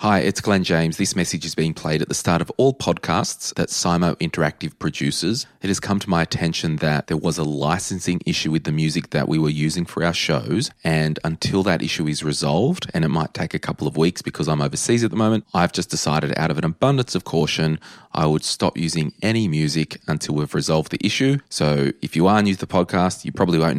Hi, it's Glen James. This message is being played at the start of all podcasts that SYMO Interactive produces. It has come to my attention that there was a licensing issue with the music that we were using for our shows. And until that issue is resolved, and it might take a couple of weeks because I'm overseas at the moment, I've just decided out of an abundance of caution, I would stop using any music until we've resolved the issue. So if you are new to the podcast, you probably won't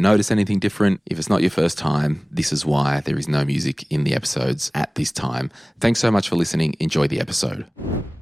notice anything different. If it's not your first time, this is why there is no music in the episodes at this time. Thanks so much for listening. Enjoy the episode.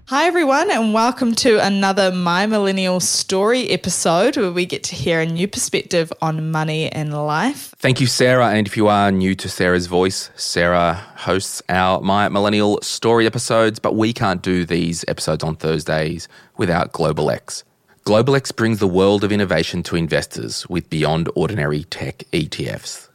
Hi, everyone, and welcome to another My Millennial Story episode where we get to hear a new perspective on money and life. Thank you, Sarah. And if you are new to Sarah's voice, Sarah hosts our My Millennial Story episodes, but we can't do these episodes on Thursdays without Global X. Global X brings the world of innovation to investors with beyond ordinary tech ETFs.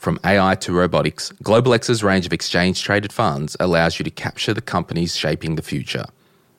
From AI to robotics, Global X's range of exchange traded funds allows you to capture the companies shaping the future.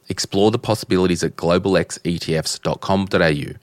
Explore the possibilities at globalxetfs.com.au.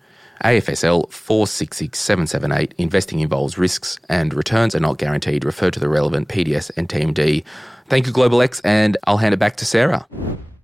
AFSL 466778. Investing involves risks and returns are not guaranteed. Refer to the relevant PDS and TMD. Thank you, Global X, and I'll hand it back to Sarah.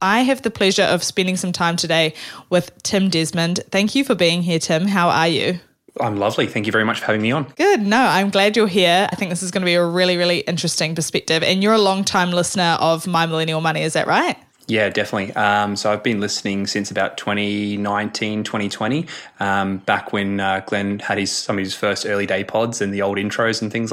I have the pleasure of spending some time today with Tim Desmond. Thank you for being here, Tim. How are you? I'm lovely. Thank you very much for having me on. Good. No, I'm glad you're here. I think this is going to be a really, really interesting perspective. And you're a long time listener of My Millennial Money, is that right? Yeah, definitely. Um, so I've been listening since about 2019, 2020, um, back when uh, Glen had his some of his first early day pods and the old intros and things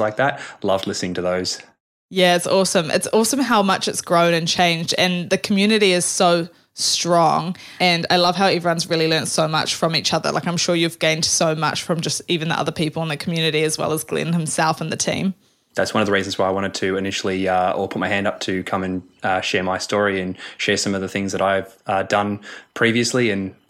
like that. Loved listening to those. Yeah, it's awesome. It's awesome how much it's grown and changed, and the community is so strong. And I love how everyone's really learned so much from each other. Like I'm sure you've gained so much from just even the other people in the community as well as Glen himself and the team that's one of the reasons why I wanted to initially uh, or put my hand up to come and uh, share my story and share some of the things that I've uh, done previously and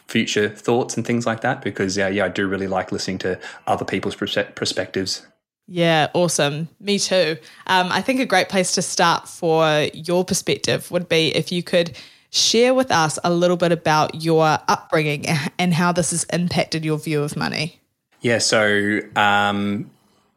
future thoughts and things like that. Because yeah, yeah, I do really like listening to other people's perspectives. Yeah, awesome. Me too. Um, I think a great place to start for your perspective would be if you could share with us a little bit about your upbringing and how this has impacted your view of money. Yeah, so um,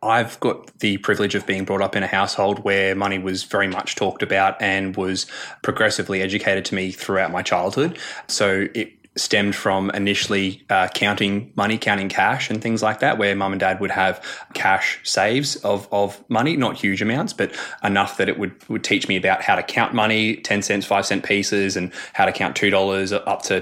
I've got the privilege of being brought up in a household where money was very much talked about and was progressively educated to me throughout my childhood. So it stemmed from initially uh, counting money, counting cash and things like that, where mum and dad would have cash saves of, of money, not huge amounts, but enough that it would, would teach me about how to count money, 10 cents, 5 cent pieces, and how to count $2 up to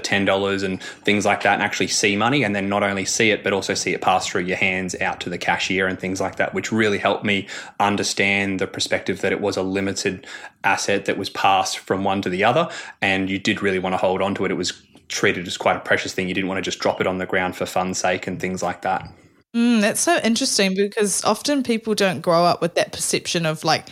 $10 and things like that, and actually see money. And then not only see it, but also see it pass through your hands out to the cashier and things like that, which really helped me understand the perspective that it was a limited asset that was passed from one to the other. And you did really want to hold on to it. It was treated as quite a precious thing. You didn't want to just drop it on the ground for fun's sake and things like that. Mm, that's so interesting because often people don't grow up with that perception of like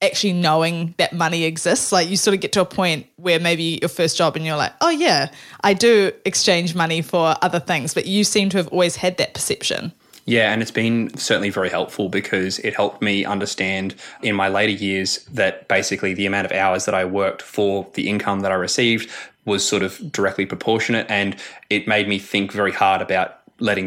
actually knowing that money exists. Like you sort of get to a point where maybe your first job and you're like, oh yeah, I do exchange money for other things, but you seem to have always had that perception. Yeah, and it's been certainly very helpful because it helped me understand in my later years that basically the amount of hours that I worked for the income that I received was sort of directly proportionate. And it made me think very hard about letting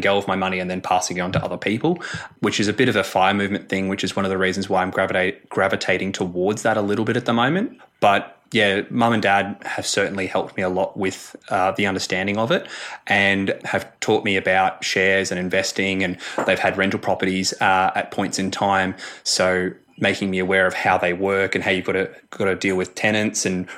go of my money and then passing it on to other people, which is a bit of a fire movement thing, which is one of the reasons why I'm gravitate, gravitating towards that a little bit at the moment. But yeah, mum and dad have certainly helped me a lot with uh, the understanding of it and have taught me about shares and investing. And they've had rental properties uh, at points in time. So making me aware of how they work and how you've got to got to deal with tenants and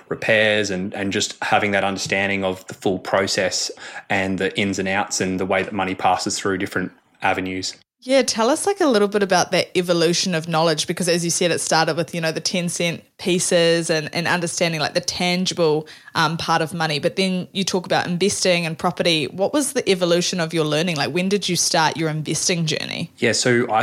repairs and and just having that understanding of the full process and the ins and outs and the way that money passes through different avenues. Yeah, tell us like a little bit about that evolution of knowledge because as you said, it started with, you know, the 10 cent pieces and, and understanding like the tangible um, part of money. But then you talk about investing and property. What was the evolution of your learning? Like when did you start your investing journey? Yeah, so I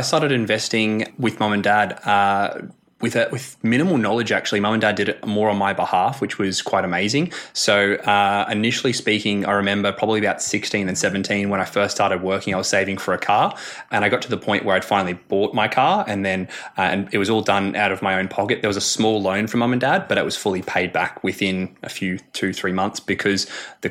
started investing with mom and dad. Uh, with a, with minimal knowledge, actually, mum and dad did it more on my behalf, which was quite amazing. So, uh, initially speaking, I remember probably about 16 and 17 when I first started working, I was saving for a car, and I got to the point where I'd finally bought my car, and then uh, and it was all done out of my own pocket. There was a small loan from mum and dad, but it was fully paid back within a few two three months because the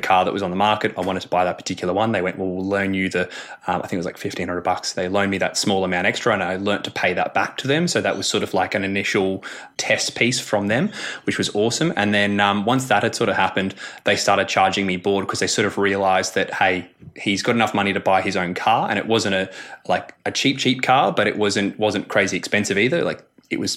car that was on the market, I wanted to buy that particular one. They went, well, we'll loan you the, um, I think it was like 1500 bucks. They loaned me that small amount extra, and I learnt to pay that back to them. So that was sort of like an initial initial test piece from them, which was awesome. And then um, once that had sort of happened, they started charging me board because they sort of realized that hey, he's got enough money to buy his own car, and it wasn't a like a cheap cheap car, but it wasn't wasn't crazy expensive either. Like it was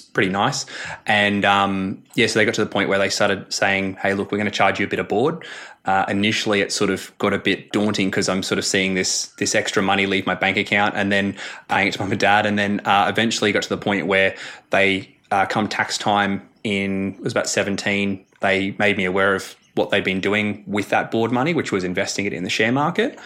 pretty nice. And um, yeah, so they got to the point where they started saying, hey, look, we're going to charge you a bit of board. Uh, initially, it sort of got a bit daunting because I'm sort of seeing this this extra money leave my bank account and then paying it to mum and dad. And then uh, eventually got to the point where they uh, come tax time in it was about 17 they made me aware of what they'd been doing with that board money which was investing it in the share market.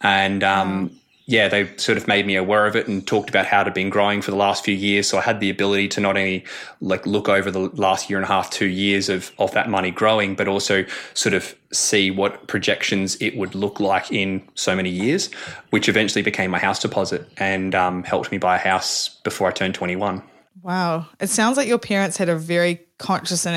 And um, yeah they sort of made me aware of it and talked about how it had been growing for the last few years. So i had the ability to not only like look over the last year and a half two years of, of that money growing but also sort of see what projections it would look like in so many years which eventually became my house deposit and um, helped me buy a house before i turned 21 Wow. It sounds like your parents had a very conscious and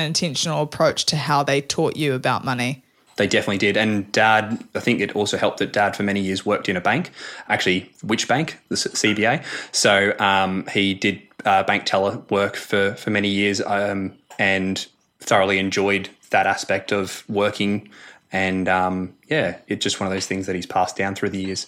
intentional approach to how they taught you about money. They definitely did. And dad, I think it also helped that dad for many years worked in a bank, actually, which bank? The CBA. So um, he did uh, bank teller work for, for many years um, and thoroughly enjoyed that aspect of working. And um, yeah, it's just one of those things that he's passed down through the years.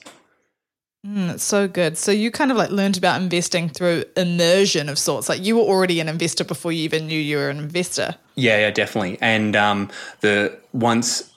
Mm, it's so good. So you kind of like learned about investing through immersion of sorts. Like you were already an investor before you even knew you were an investor. Yeah, yeah, definitely. And um, the once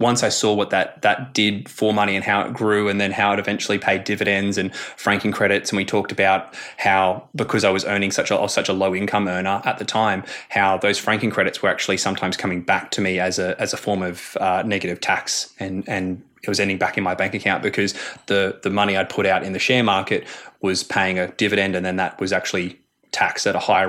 once I saw what that that did for money and how it grew, and then how it eventually paid dividends and franking credits, and we talked about how because I was earning such a such a low income earner at the time, how those franking credits were actually sometimes coming back to me as a as a form of uh, negative tax and and it was ending back in my bank account because the the money I'd put out in the share market was paying a dividend, and then that was actually taxed at a higher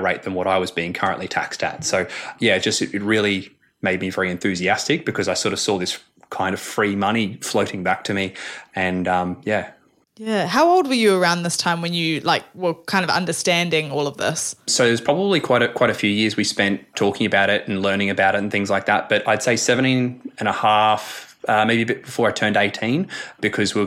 rate than what I was being currently taxed at. So yeah, just it, it really made me very enthusiastic because I sort of saw this kind of free money floating back to me, and um, yeah. Yeah. How old were you around this time when you like were kind of understanding all of this? So there's probably quite a quite a few years we spent talking about it and learning about it and things like that. But I'd say 17 and a half, uh, maybe a bit before I turned 18, because we are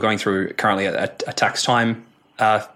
going through currently a, a tax time uh,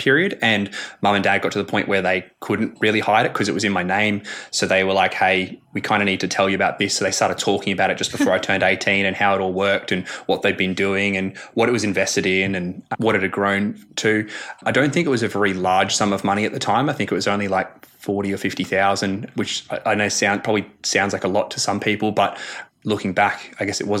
period. And mum and dad got to the point where they couldn't really hide it because it was in my name. So they were like, hey, we kind of need to tell you about this. So they started talking about it just before I turned 18 and how it all worked and what they'd been doing and what it was invested in and what it had grown to. I don't think it was a very large sum of money at the time. I think it was only like 40 or 50,000, which I know sound probably sounds like a lot to some people, but looking back, I guess it was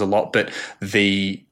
a lot, but the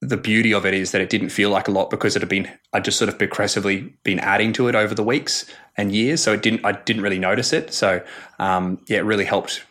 the beauty of it is that it didn't feel like a lot because it had been I just sort of progressively been adding to it over the weeks and years. So it didn't I didn't really notice it. So um, yeah, it really helped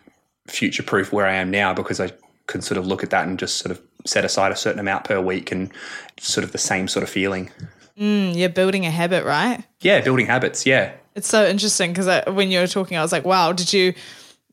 future proof where I am now because I could sort of look at that and just sort of set aside a certain amount per week and sort of the same sort of feeling. Mm, you're building a habit, right? Yeah, building habits. Yeah, it's so interesting because when you were talking, I was like, wow, did you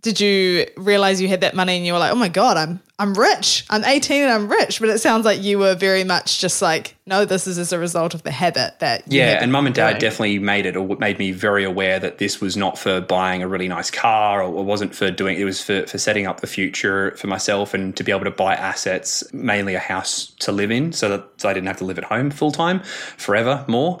did you realize you had that money and you were like, oh my God, I'm I'm rich. I'm 18 and I'm rich. But it sounds like you were very much just like, no, this is as a result of the habit that Yeah, and mum and dad definitely made it or made me very aware that this was not for buying a really nice car or it wasn't for doing it was for, for setting up the future for myself and to be able to buy assets, mainly a house to live in, so that so I didn't have to live at home full time forever more.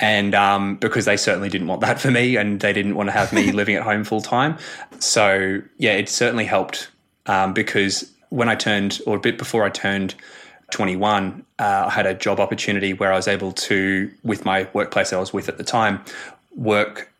And um, because they certainly didn't want that for me and they didn't want to have me living at home full time. So yeah, it certainly helped um, because when I turned, or a bit before I turned 21, uh, I had a job opportunity where I was able to, with my workplace I was with at the time, work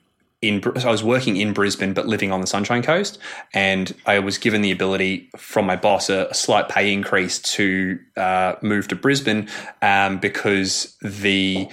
in. So I was working in Brisbane, but living on the Sunshine Coast, and I was given the ability from my boss a, a slight pay increase to uh, move to Brisbane um, because the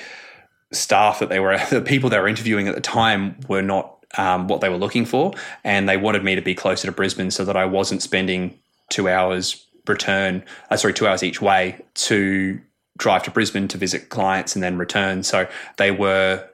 staff that they were, the people they were interviewing at the time, were not um, what they were looking for, and they wanted me to be closer to Brisbane so that I wasn't spending two hours return, uh, sorry, two hours each way to drive to Brisbane to visit clients and then return. So they were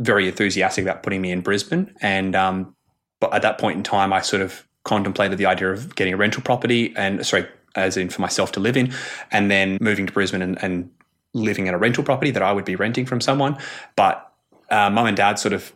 very enthusiastic about putting me in Brisbane. And um, but at that point in time, I sort of contemplated the idea of getting a rental property and sorry, as in for myself to live in, and then moving to Brisbane and, and living in a rental property that I would be renting from someone. But uh, mum and dad sort of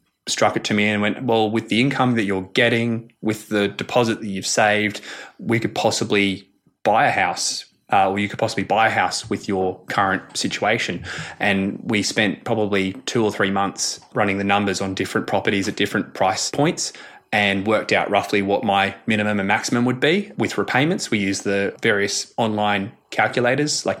struck it to me and went, well, with the income that you're getting, with the deposit that you've saved, we could possibly buy a house. Uh, or you could possibly buy a house with your current situation. And we spent probably two or three months running the numbers on different properties at different price points and worked out roughly what my minimum and maximum would be with repayments. We used the various online calculators, like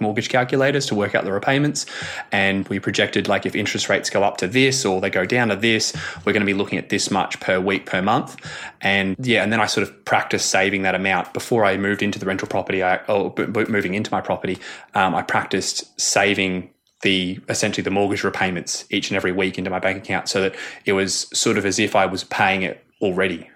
mortgage calculators, to work out the repayments. And we projected, like, if interest rates go up to this or they go down to this, we're going to be looking at this much per week, per month. And yeah, and then I sort of practiced saving that amount before I moved into the rental property, I, or moving into my property. Um, I practiced saving the essentially the mortgage repayments each and every week into my bank account so that it was sort of as if I was paying it already.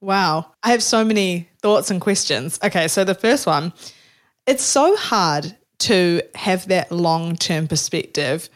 Wow. I have so many thoughts and questions. Okay, so the first one it's so hard to have that long term perspective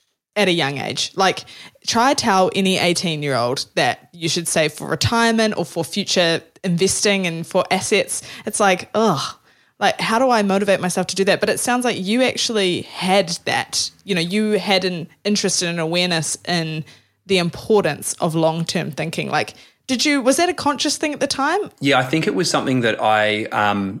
at a young age. Like, try tell any 18 year old that you should save for retirement or for future investing and for assets. It's like, ugh, like, how do I motivate myself to do that? But it sounds like you actually had that. You know, you had an interest and an awareness in the importance of long term thinking. Like, did you was that a conscious thing at the time? Yeah, I think it was something that I um,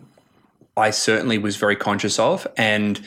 I certainly was very conscious of, and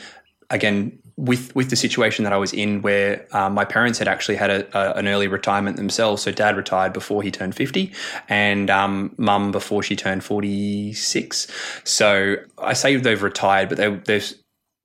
again with with the situation that I was in, where um, my parents had actually had a, a, an early retirement themselves. So dad retired before he turned fifty, and um, mum before she turned forty six. So I say they've retired, but they, they've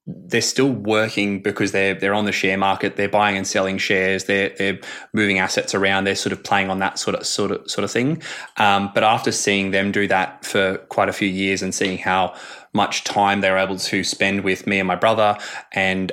they're still working because they're they're on the share market. They're buying and selling shares. They're they're moving assets around. They're sort of playing on that sort of sort of sort of thing. Um, but after seeing them do that for quite a few years and seeing how much time they're able to spend with me and my brother, and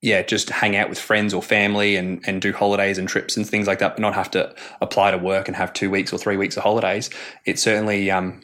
yeah, just hang out with friends or family and and do holidays and trips and things like that, but not have to apply to work and have two weeks or three weeks of holidays. It certainly um,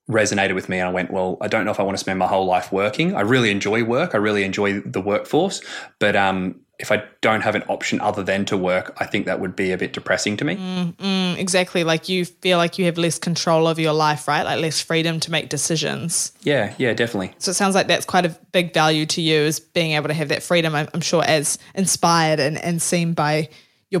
resonated with me and I went, well, I don't know if I want to spend my whole life working. I really enjoy work. I really enjoy the workforce, but um, if I don't have an option other than to work, I think that would be a bit depressing to me. Mm, mm, exactly. Like you feel like you have less control over your life, right? Like less freedom to make decisions. Yeah, yeah, definitely. So it sounds like that's quite a big value to you is being able to have that freedom. I'm, I'm sure as inspired and, and seen by your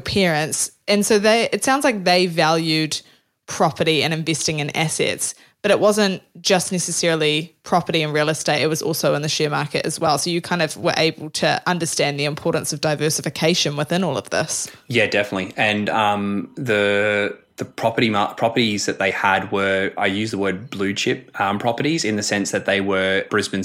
parents. And so they, it sounds like they valued property and investing in assets but it wasn't just necessarily property and real estate, it was also in the share market as well. So you kind of were able to understand the importance of diversification within all of this. Yeah, definitely. And um, the the property mar- properties that they had were I use the word blue chip um, properties in the sense that they were Brisbane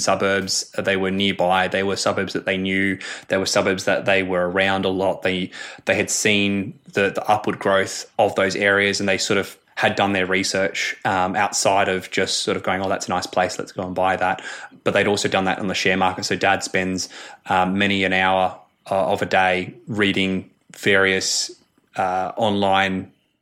suburbs. They were nearby. They were suburbs that they knew. They were suburbs that they were around a lot. They they had seen the the upward growth of those areas, and they sort of had done their research um, outside of just sort of going, oh, that's a nice place, let's go and buy that. But they'd also done that on the share market. So dad spends um, many an hour uh, of a day reading various uh, online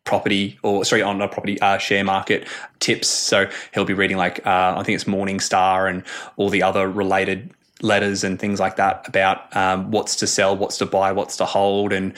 property or sorry on a property uh, share market tips so he'll be reading like uh, i think it's morningstar and all the other related letters and things like that about um, what's to sell what's to buy what's to hold and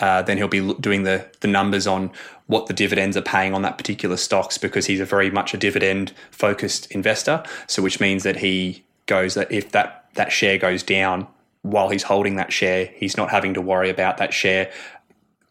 uh, then he'll be doing the the numbers on what the dividends are paying on that particular stocks because he's a very much a dividend focused investor. So which means that he goes that if that that share goes down while he's holding that share, he's not having to worry about that share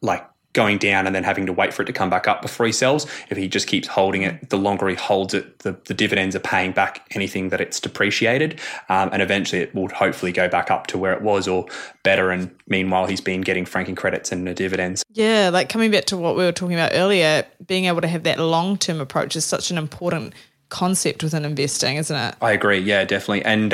like going down and then having to wait for it to come back up before he sells. If he just keeps holding it, the longer he holds it, the, the dividends are paying back anything that it's depreciated. Um, and eventually it will hopefully go back up to where it was or better. And meanwhile, he's been getting franking credits and the dividends. Yeah, like coming back to what we were talking about earlier, being able to have that long term approach is such an important concept within investing, isn't it? I agree. Yeah, definitely. And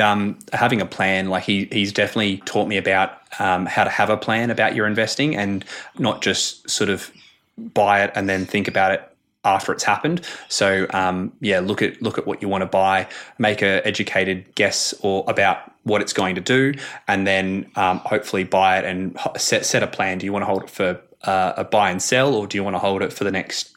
um, having a plan, like he he's definitely taught me about um, how to have a plan about your investing and not just sort of buy it and then think about it after it's happened. So um, yeah, look at look at what you want to buy, make a educated guess or about what it's going to do, and then um, hopefully buy it and set set a plan. Do you want to hold it for uh, a buy and sell, or do you want to hold it for the next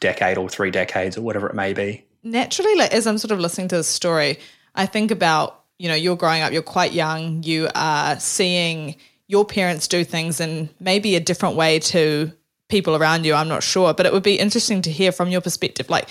decade or three decades or whatever it may be? Naturally, like as I'm sort of listening to the story, I think about, you know, you're growing up, you're quite young, you are seeing your parents do things in maybe a different way to people around you. I'm not sure, but it would be interesting to hear from your perspective. Like,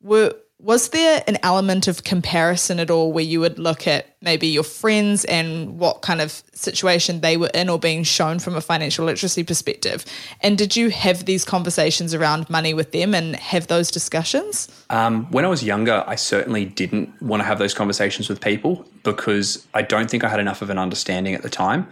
were was there an element of comparison at all where you would look at maybe your friends and what kind of situation they were in or being shown from a financial literacy perspective? And did you have these conversations around money with them and have those discussions? Um, when I was younger, I certainly didn't want to have those conversations with people because I don't think I had enough of an understanding at the time.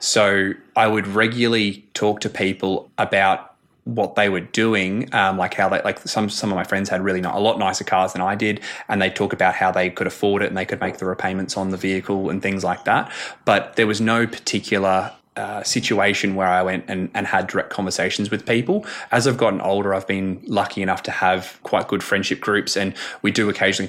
So I would regularly talk to people about what they were doing, um, like how they like some some of my friends had really not, a lot nicer cars than I did, and they talk about how they could afford it and they could make the repayments on the vehicle and things like that. But there was no particular uh, situation where I went and, and had direct conversations with people. As I've gotten older, I've been lucky enough to have quite good friendship groups, and we do occasionally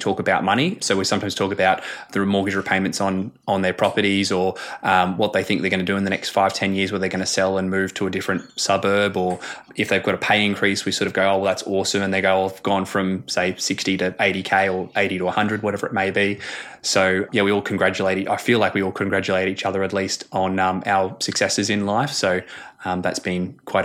talk about money. So we sometimes talk about the mortgage repayments on on their properties, or um, what they think they're going to do in the next five, ten years, where they're going to sell and move to a different suburb, or if they've got a pay increase, we sort of go, oh, well, that's awesome, and they go, oh, I've gone from say sixty to eighty k or eighty to hundred, whatever it may be. So yeah, we all congratulate. I feel like we all congratulate each other at least on um, our successes in life. So um, that's been quite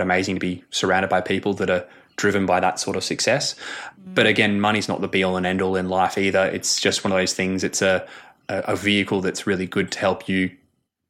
amazing to be surrounded by people that are driven by that sort of success. But again, money's not the be all and end all in life either. It's just one of those things. It's a a vehicle that's really good to help you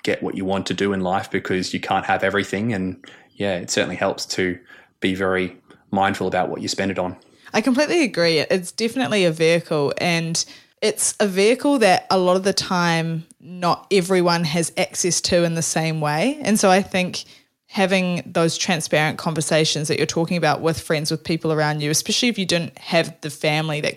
get what you want to do in life because you can't have everything. And yeah, it certainly helps to be very mindful about what you spend it on. I completely agree. It's definitely a vehicle and it's a vehicle that a lot of the time not everyone has access to in the same way. And so I think having those transparent conversations that you're talking about with friends, with people around you, especially if you didn't have the family that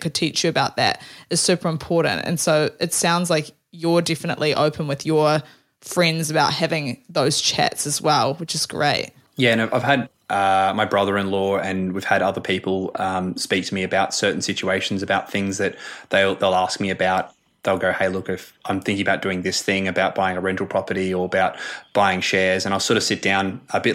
could teach you about that, is super important. And so it sounds like you're definitely open with your friends about having those chats as well, which is great. Yeah, and I've had uh, my brother-in-law and we've had other people um, speak to me about certain situations, about things that they'll they'll ask me about. They'll go, "Hey, look, if I'm thinking about doing this thing about buying a rental property or about buying shares," and I'll sort of sit down a bit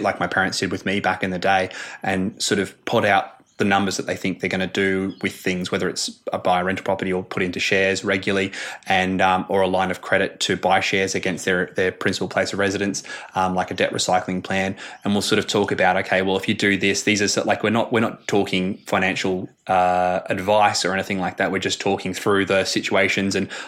like my parents did with me back in the day and sort of put out the numbers that they think they're going to do with things, whether it's a buy a rental property or put into shares regularly, and um, or a line of credit to buy shares against their their principal place of residence, um, like a debt recycling plan. And we'll sort of talk about okay, well, if you do this, these are like we're not we're not talking financial uh, advice or anything like that. We're just talking through the situations and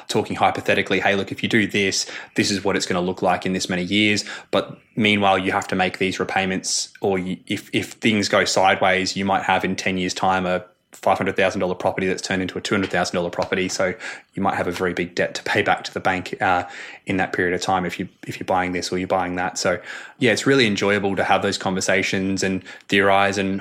talking hypothetically. Hey, look, if you do this, this is what it's going to look like in this many years. But meanwhile, you have to make these repayments, or you, if if things go sideways, you might have in ten years' time a five hundred thousand dollar property that's turned into a two hundred thousand dollar property. So you might have a very big debt to pay back to the bank uh, in that period of time if you if you're buying this or you're buying that. So yeah, it's really enjoyable to have those conversations and theorize and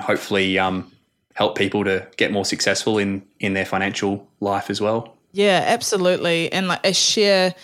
hopefully um, help people to get more successful in in their financial life as well. Yeah, absolutely, and like I share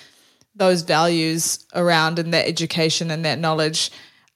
those values around and that education and that knowledge.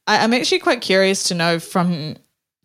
I, I'm actually quite curious to know from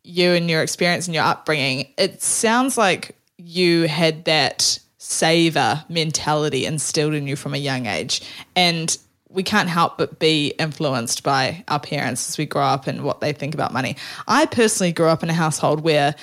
you and your experience and your upbringing. It sounds like you had that saver mentality instilled in you from a young age, and we can't help but be influenced by our parents as we grow up and what they think about money. I personally grew up in a household where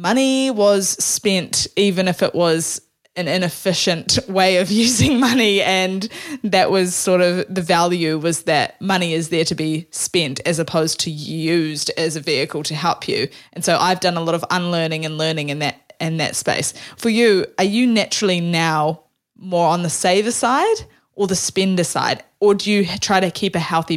money was spent, even if it was an inefficient way of using money and that was sort of the value was that money is there to be spent as opposed to used as a vehicle to help you. And so i've done a lot of unlearning and learning in that in that space. For you are you naturally now more on the saver side or the spender side or do you try to keep a healthy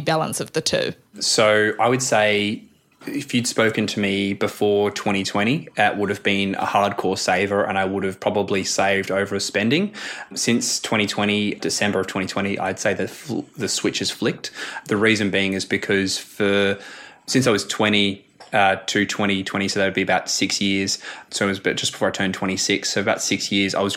balance of the two? So i would say if you'd spoken to me before 2020, it would have been a hardcore saver and I would have probably saved over spending. Since 2020, December of 2020, I'd say that the switch has flicked. The reason being is because for since I was 20 uh, to 2020, so that would be about six years. So it was just before I turned 26. So about six years, I was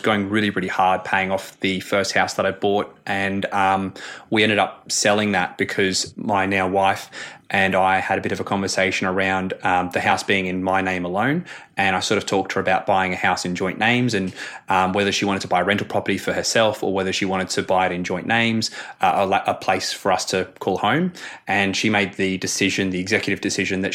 going really, really hard paying off the first house that I bought. And um, we ended up selling that because my now wife and I had a bit of a conversation around um, the house being in my name alone. And I sort of talked to her about buying a house in joint names and um, whether she wanted to buy a rental property for herself or whether she wanted to buy it in joint names, uh, a, a, place for us to call home. And she made the decision, the executive decision, that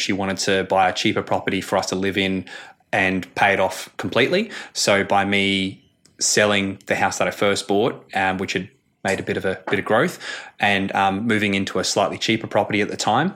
she wanted to buy a cheaper property for us to live in and pay it off completely. So by me selling the house that I first bought, um, which had made a bit of a bit of growth, and um, moving into a slightly cheaper property at the time.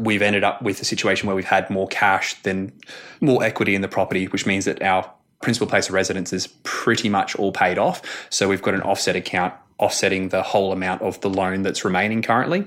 we've ended up with a situation where we've had more cash than more equity in the property, which means that our principal place of residence is pretty much all paid off. So we've got an offset account offsetting the whole amount of the loan that's remaining currently.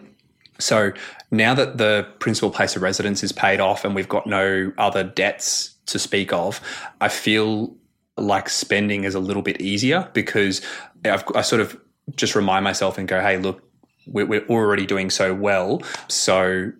So now that the principal place of residence is paid off and we've got no other debts to speak of, I feel like spending is a little bit easier because I've, I sort of just remind myself and go, hey, look, we're, we're already doing so well. So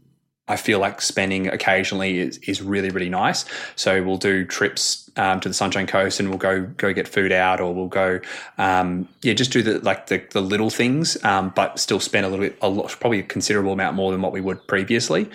I feel like spending occasionally is, is really, really nice. So we'll do trips um, to the Sunshine Coast and we'll go go get food out or we'll go, um, yeah, just do the like the, the little things, um, but still spend a little bit, a lot, probably a considerable amount more than what we would previously.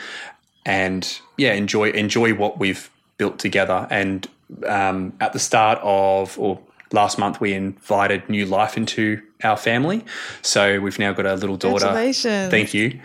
And yeah, enjoy enjoy what we've built together. And um, at the start of, or last month, we invited new life into our family. So we've now got a little daughter. Congratulations. Thank you.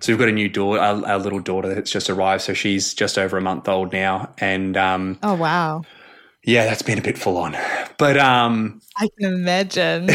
So we've got a new daughter, our, our, little daughter that's just arrived. So she's just over a month old now, and um, oh wow, yeah, that's been a bit full on, but um, I can imagine.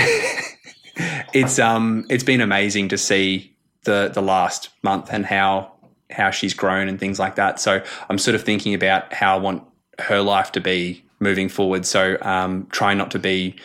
it's um, it's been amazing to see the the last month and how how she's grown and things like that. So I'm sort of thinking about how I want her life to be moving forward. So um, try not to be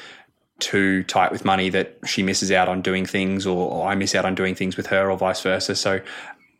too tight with money that she misses out on doing things or, I miss out on doing things with her or vice versa. So,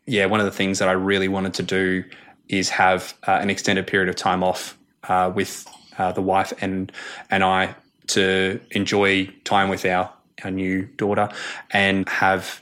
yeah, one of the things that I really wanted to do is have uh, an extended period of time off uh, with uh, the wife and and I to enjoy time with our our new daughter and have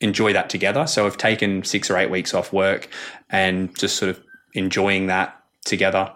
enjoy that together. So I've taken six or eight weeks off work and just sort of enjoying that together.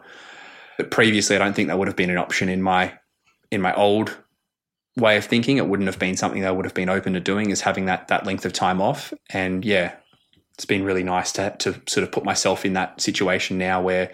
But previously, I don't think that would have been an option in my in my old way of thinking. It wouldn't have been something that I would have been open to doing is having that that length of time off. And yeah, it's been really nice to to sort of put myself in that situation now where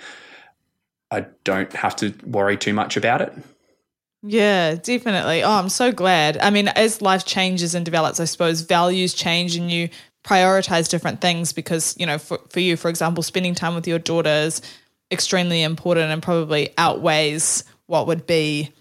I don't have to worry too much about it. Yeah, definitely. Oh, I'm so glad. I mean, as life changes and develops, I suppose values change and you prioritize different things because, you know, for, for you, for example, spending time with your daughter is extremely important and probably outweighs what would be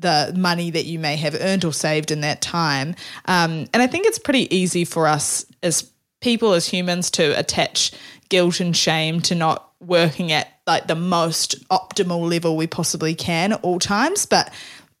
the money that you may have earned or saved in that time. Um, and I think it's pretty easy for us as people, as humans, to attach guilt and shame to not working at like the most optimal level we possibly can at all times. But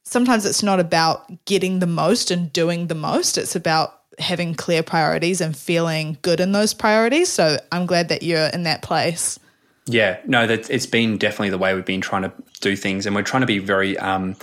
sometimes it's not about getting the most and doing the most. It's about having clear priorities and feeling good in those priorities. So I'm glad that you're in that place. Yeah, no, that it's been definitely the way we've been trying to do things, and we're trying to be very um,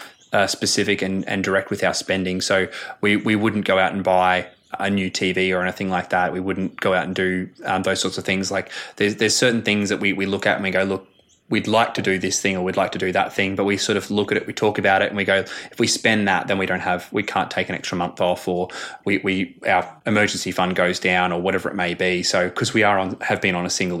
uh, specific and, and direct with our spending. So we, we wouldn't go out and buy a new TV or anything like that. We wouldn't go out and do um, those sorts of things. Like there's there's certain things that we, we look at and we go, look, we'd like to do this thing or we'd like to do that thing, but we sort of look at it, we talk about it, and we go, if we spend that, then we don't have, we can't take an extra month off, or we, we our emergency fund goes down, or whatever it may be. So because we are on, have been on a single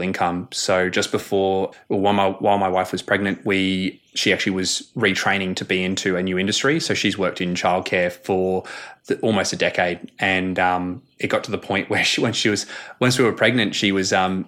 income, so just before, while my while my wife was pregnant, we she actually was retraining to be into a new industry. So she's worked in childcare for the, almost a decade, and um, it got to the point where she, when she was once we were pregnant, she was um,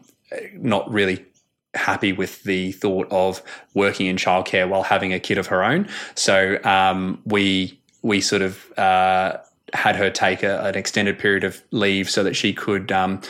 not really happy with the thought of working in childcare while having a kid of her own. So um, we we sort of uh, had her take a, an extended period of leave so that she could um,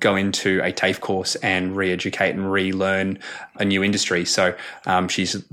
go into a TAFE course and re-educate and relearn a new industry. So um, she's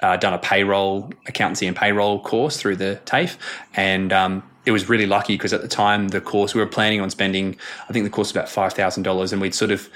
uh, done a payroll accountancy and payroll course through the TAFE and um, it was really lucky because at the time the course we were planning on spending I think the course was about five thousand dollars and we'd sort of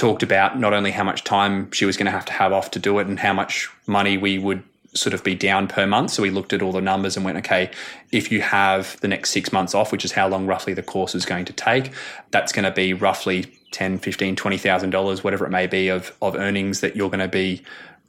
talked about not only how much time she was going to have to have off to do it and how much money we would sort of be down per month. So we looked at all the numbers and went, okay, if you have the next six months off, which is how long roughly the course is going to take, that's going to be roughly 10, 15, $20,000, whatever it may be of, of earnings that you're going to be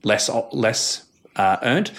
less, less uh, earned.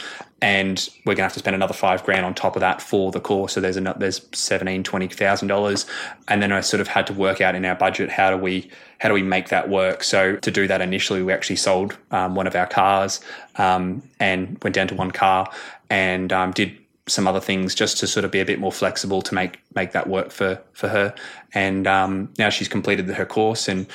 And we're going to have to spend another five grand on top of that for the course. So there's a, there's seventeen, twenty thousand dollars, and then I sort of had to work out in our budget how do we how do we make that work? So to do that initially, we actually sold um, one of our cars um, and went down to one car and um, did some other things just to sort of be a bit more flexible to make make that work for for her. And um, now she's completed her course and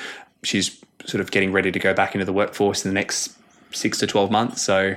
she's sort of getting ready to go back into the workforce in the next six to twelve months. So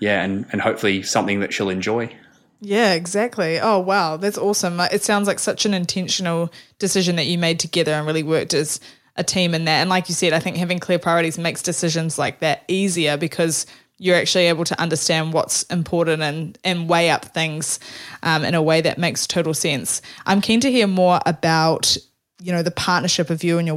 yeah, and, and hopefully something that she'll enjoy. Yeah, exactly. Oh, wow. That's awesome. It sounds like such an intentional decision that you made together and really worked as a team in that. And like you said, I think having clear priorities makes decisions like that easier because you're actually able to understand what's important and, and weigh up things um, in a way that makes total sense. I'm keen to hear more about you know the partnership of you and your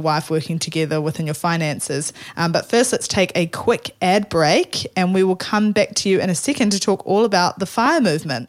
wife working together within your finances. Um, but first, let's take a quick ad break, and we will come back to you in a second to talk all about the fire movement.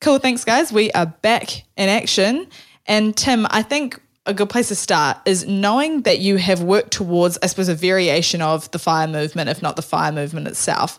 Cool. Thanks, guys. We are back in action. And Tim, I think a good place to start is knowing that you have worked towards, I suppose, a variation of the fire movement, if not the fire movement itself.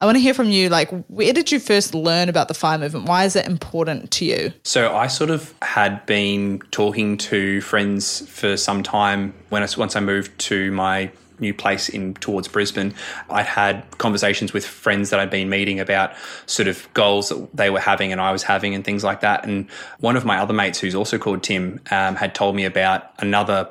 I want to hear from you. Like, where did you first learn about the fire movement? Why is it important to you? So I sort of had been talking to friends for some time when I, once I moved to my new place in towards Brisbane, I'd had conversations with friends that I'd been meeting about sort of goals that they were having and I was having and things like that. And one of my other mates, who's also called Tim, um, had told me about another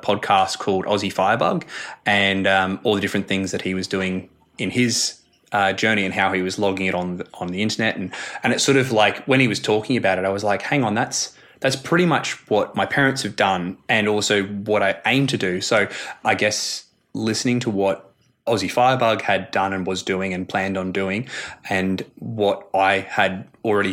podcast called Aussie Firebug and um, all the different things that he was doing in his uh, journey and how he was logging it on the, on the internet and and it's sort of like when he was talking about it, I was like, hang on, that's that's pretty much what my parents have done and also what I aim to do. So I guess listening to what Aussie Firebug had done and was doing and planned on doing, and what I had already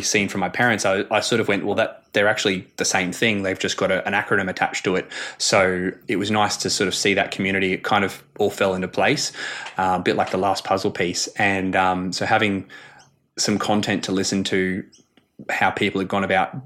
seen from my parents, I, I sort of went, well, that they're actually the same thing. They've just got a, an acronym attached to it. So it was nice to sort of see that community. It kind of all fell into place, uh, a bit like the last puzzle piece. And um, so having some content to listen to how people had gone about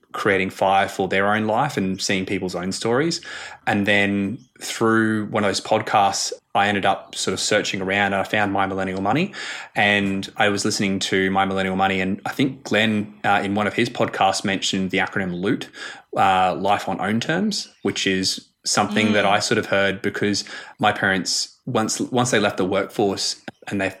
creating fire for their own life and seeing people's own stories. And then through one of those podcasts, I ended up sort of searching around and I found My Millennial Money. And I was listening to My Millennial Money. And I think Glen, uh, in one of his podcasts, mentioned the acronym LOOT, uh, Life on Own Terms, which is something mm. that I sort of heard because my parents, once, once they left the workforce and they've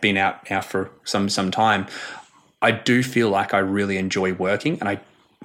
been out now for some, some time, I do feel like I really enjoy working and I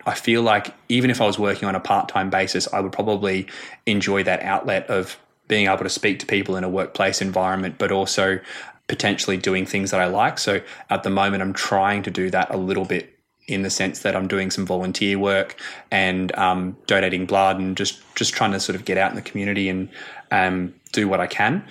I feel like even if I was working on a part time basis, I would probably enjoy that outlet of being able to speak to people in a workplace environment, but also potentially doing things that I like. So at the moment, I'm trying to do that a little bit in the sense that I'm doing some volunteer work and um, donating blood and just just trying to sort of get out in the community and um, do what I can.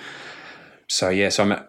So yeah, so I'm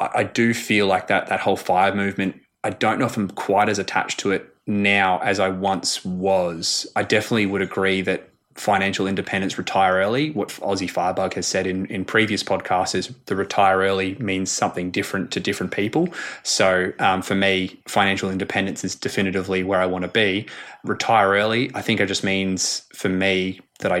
I do feel like that that whole fire movement. I don't know if I'm quite as attached to it now as I once was. I definitely would agree that financial independence, retire early. What Aussie Firebug has said in, in previous podcasts is the retire early means something different to different people. So um, for me, financial independence is definitively where I want to be. Retire early, I think it just means for me that I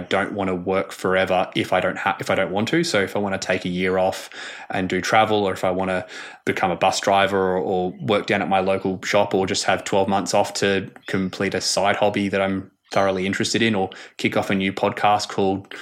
don't want to work forever if I don't have if I don't want to. So if I want to take a year off and do travel, or if I want to become a bus driver or, or work down at my local shop, or just have twelve months off to complete a side hobby that I'm thoroughly interested in, or kick off a new podcast called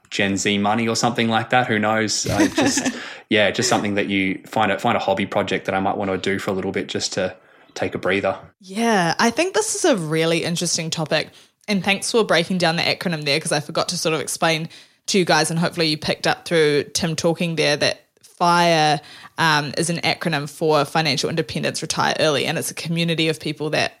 Gen Z Money or something like that. Who knows? I just yeah, just something that you find a find a hobby project that I might want to do for a little bit just to take a breather. Yeah, I think this is a really interesting topic. And thanks for breaking down the acronym there because I forgot to sort of explain to you guys, and hopefully you picked up through Tim talking there that FIRE um, is an acronym for Financial Independence Retire Early, and it's a community of people that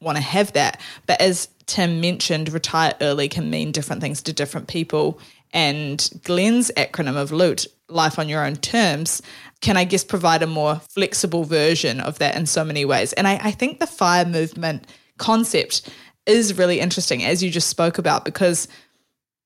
want to have that. But as Tim mentioned, retire early can mean different things to different people. And Glen's acronym of LOOT, Life on Your Own Terms, can I guess provide a more flexible version of that in so many ways. And I, I think the FIRE movement concept is really interesting, as you just spoke about, because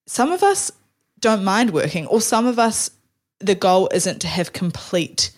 some of us don't mind working, or some of us, the goal isn't to have complete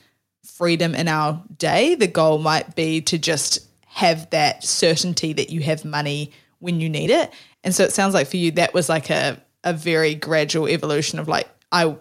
freedom in our day. The goal might be to just have that certainty that you have money when you need it. And so it sounds like for you, that was like a, a very gradual evolution of like, I,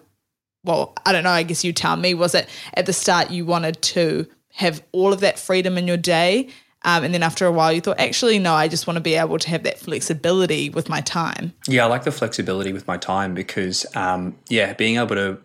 well, I don't know, I guess you tell me, was it at the start you wanted to have all of that freedom in your day? Um, and then after a while, you thought, actually, no, I just want to be able to have that flexibility with my time. Yeah, I like the flexibility with my time because, um, yeah, being able to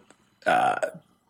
uh,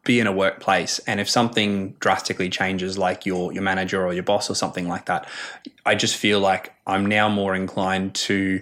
be in a workplace and if something drastically changes like your your manager or your boss or something like that i just feel like i'm now more inclined to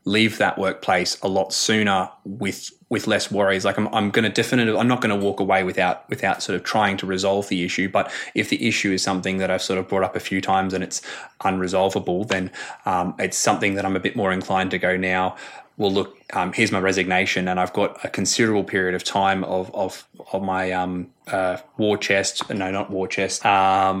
leave that workplace a lot sooner with with less worries like i'm, I'm going to definitively i'm not going to walk away without without sort of trying to resolve the issue but if the issue is something that i've sort of brought up a few times and it's unresolvable then um, it's something that i'm a bit more inclined to go now well, look, um, here's my resignation, and I've got a considerable period of time of of, of my um, uh, war chest. No, not war chest. Um,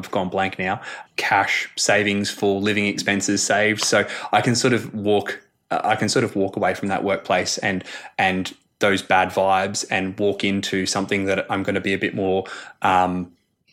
I've gone blank now. Cash savings for living expenses saved, so I can sort of walk. I can sort of walk away from that workplace and and those bad vibes and walk into something that I'm going to be a bit more um,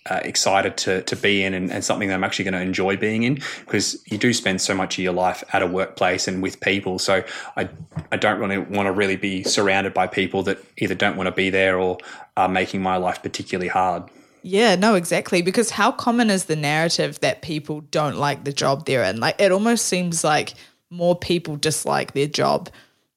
uh, excited to to be in and, and, something that I'm actually going to enjoy being in because you do spend so much of your life at a workplace and with people. So I I don't really want to really be surrounded by people that either don't want to be there or are making my life particularly hard. Yeah, no, exactly. Because how common is the narrative that people don't like the job they're in? Like it almost seems like more people dislike their job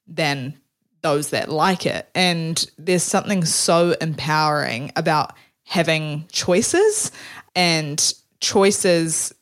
than those that like it. And there's something so empowering about having choices and choices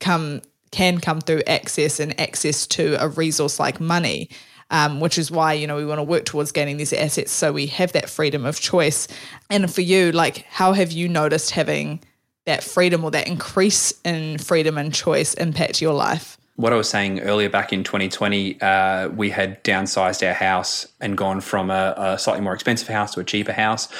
come can come through access and access to a resource like money um, which is why you know we want to work towards gaining these assets so we have that freedom of choice and for you like how have you noticed having that freedom or that increase in freedom and choice impact your life what I was saying earlier back in 2020, uh, we had downsized our house and gone from a, a, slightly more expensive house to a cheaper house.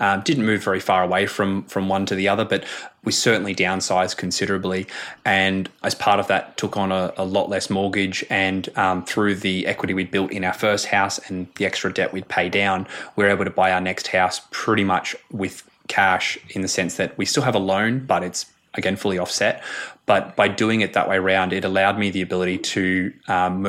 Um, didn't move very far away from from one to the other, but we certainly downsized considerably. And as part of that, took on a, a lot less mortgage. And um, through the equity we'd built in our first house and the extra debt we'd pay down, we were able to buy our next house pretty much with cash in the sense that we still have a loan, but it's again fully offset. But by doing it that way around, it allowed me the ability to um,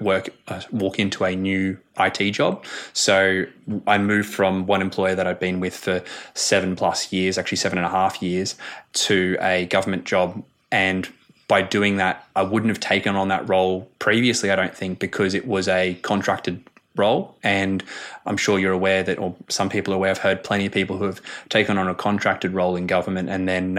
work, uh, walk into a new IT job. So I moved from one employer that I'd been with for seven plus years, actually seven and a half years, to a government job. And by doing that, I wouldn't have taken on that role previously, I don't think, because it was a contracted role. And I'm sure you're aware that, or some people are aware, I've heard plenty of people who have taken on a contracted role in government and then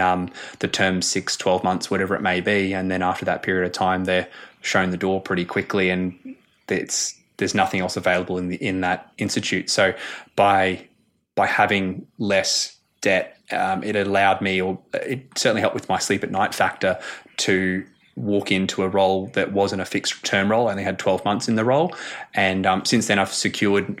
um, the term six, 12 months, whatever it may be. And then after that period of time, they're shown the door pretty quickly and it's, there's nothing else available in the, in that institute. So by, by having less debt, um, it allowed me, or it certainly helped with my sleep at night factor to walk into a role that wasn't a fixed term role. I only had 12 months in the role. And um, since then, I've secured,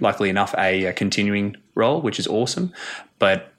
luckily enough, a, a, continuing role, which is awesome. But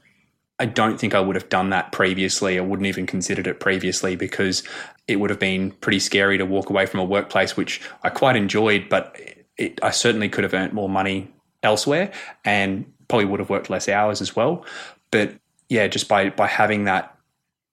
I don't think I would have done that previously. I wouldn't even considered it previously because it would have been pretty scary to walk away from a workplace, which I quite enjoyed, but it, I certainly could have earned more money elsewhere and probably would have worked less hours as well. But yeah, just by, by having that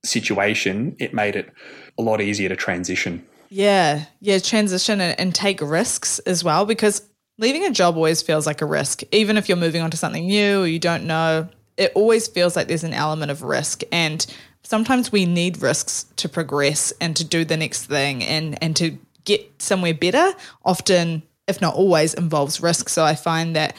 situation, it made it a lot easier to transition. Yeah, yeah, transition and, and take risks as well because leaving a job always feels like a risk. Even if you're moving on to something new or you don't know, it always feels like there's an element of risk. And sometimes we need risks to progress and to do the next thing and, and to get somewhere better. Often, if not always, involves risk. So I find that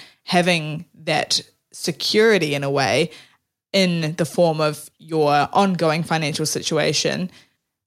having that security in a way in the form of your ongoing financial situation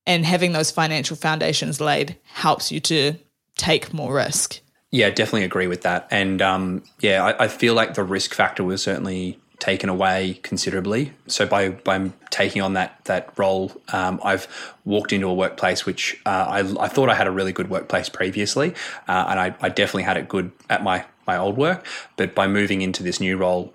and having those financial foundations laid helps you to take more risk. Yeah, definitely agree with that. And um, yeah, I, I feel like the risk factor was certainly taken away considerably. So by by taking on that that role, um, I've walked into a workplace which uh, I, I thought I had a really good workplace previously, uh, and I, I definitely had it good at my my old work. But by moving into this new role,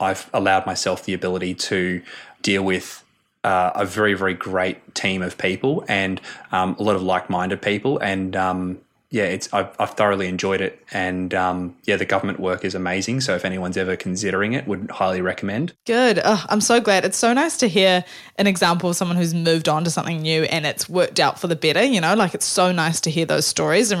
I've allowed myself the ability to deal with uh, a very, very great team of people and um, a lot of like minded people. And um, yeah, it's I've, I've, thoroughly enjoyed it. And um, yeah, the government work is amazing. So if anyone's ever considering it, would highly recommend. Good. Oh, I'm so glad. It's so nice to hear an example of someone who's moved on to something new and it's worked out for the better. You know, like it's so nice to hear those stories and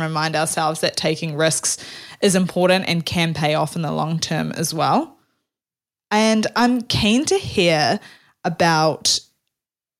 remind ourselves that taking risks is important and can pay off in the long term as well. And I'm keen to hear about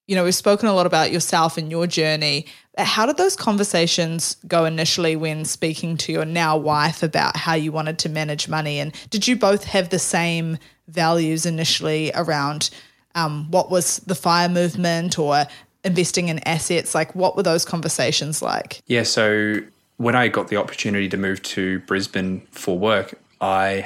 you know, we've spoken a lot about yourself and your journey. How did those conversations go initially when speaking to your now wife about how you wanted to manage money? And did you both have the same values initially around um, what was the fire movement or investing in assets? Like, what were those conversations like? Yeah, so when I got the opportunity to move to Brisbane for work, I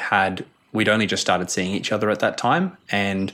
had, we'd only just started seeing each other at that time. And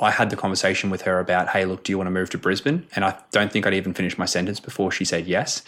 I had the conversation with her about, hey, look, do you want to move to Brisbane? And I don't think I'd even finished my sentence before she said yes.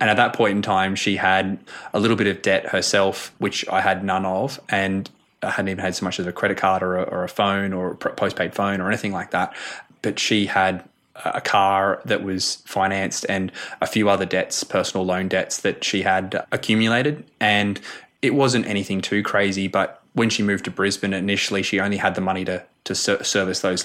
And at that point in time, she had a little bit of debt herself, which I had none of. And I hadn't even had so much as a credit card or a, or a phone or a postpaid phone or anything like that. But she had a car that was financed and a few other debts, personal loan debts that she had accumulated. And it wasn't anything too crazy, but when she moved to Brisbane, initially she only had the money to to service those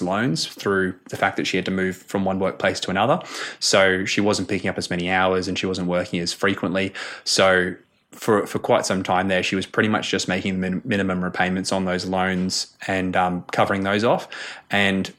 loans through the fact that she had to move from one workplace to another. So she wasn't picking up as many hours and she wasn't working as frequently. So for for quite some time there, she was pretty much just making min- minimum repayments on those loans and um, covering those off. And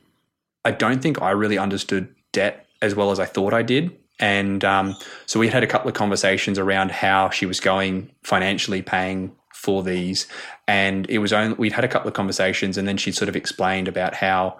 I don't think I really understood debt as well as I thought I did. And um, so we had a couple of conversations around how she was going financially, paying for these. And it was only, we'd had a couple of conversations and then she sort of explained about how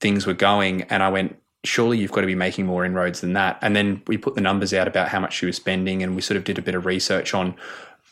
things were going. And I went, surely you've got to be making more inroads than that. And then we put the numbers out about how much she was spending and we sort of did a bit of research on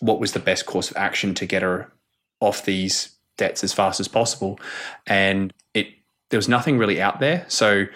what was the best course of action to get her off these debts as fast as possible. And it, there was nothing really out there. So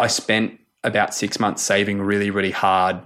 I spent about six months saving really, really hard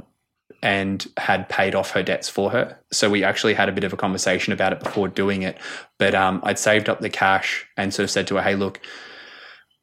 and had paid off her debts for her. So we actually had a bit of a conversation about it before doing it. But um, I'd saved up the cash and sort of said to her, hey, look,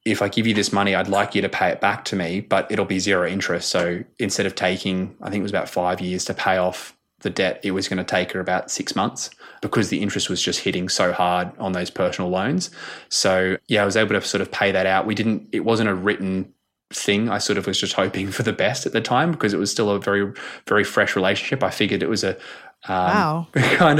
if I give you this money, I'd like you to pay it back to me, but it'll be zero interest. So instead of taking, I think it was about five years to pay off the debt, it was going to take her about six months because the interest was just hitting so hard on those personal loans. So yeah, I was able to sort of pay that out. We didn't, it wasn't a written thing. I sort of was just hoping for the best at the time because it was still a very, very fresh relationship. I figured it was a um, wow. kind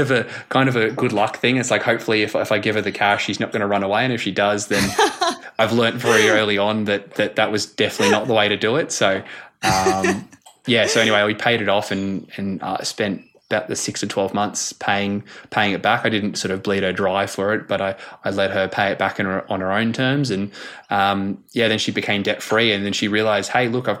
of a kind of a good luck thing. It's like hopefully if, if I give her the cash, she's not going to run away, and if she does, then I've learned very early on that that that was definitely not the way to do it. So um, yeah. So anyway, we paid it off and and uh, spent about the six to 12 months paying paying it back. I didn't sort of bleed her dry for it, but I, I let her pay it back her, on her own terms. And um, yeah, then she became debt free. And then she realized, hey, look, I've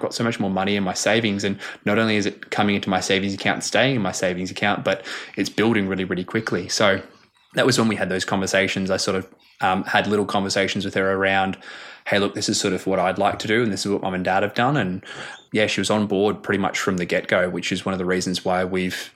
got so much more money in my savings. And not only is it coming into my savings account and staying in my savings account, but it's building really, really quickly. So that was when we had those conversations. I sort of um, had little conversations with her around, hey, look, this is sort of what I'd like to do, and this is what mum and dad have done. And yeah, she was on board pretty much from the get go, which is one of the reasons why we've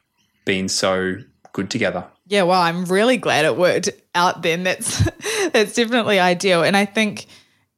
been so good together. Yeah, well, I'm really glad it worked out then. That's that's definitely ideal. And I think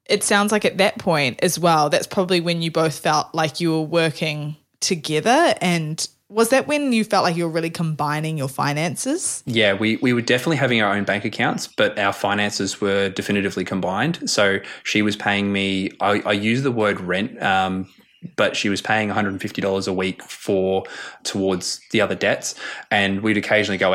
it sounds like at that point as well, that's probably when you both felt like you were working together and was that when you felt like you were really combining your finances? Yeah, we, we were definitely having our own bank accounts, but our finances were definitively combined. So she was paying me, I, I use the word rent um, but she was paying $150 a week for towards the other debts. And we'd occasionally go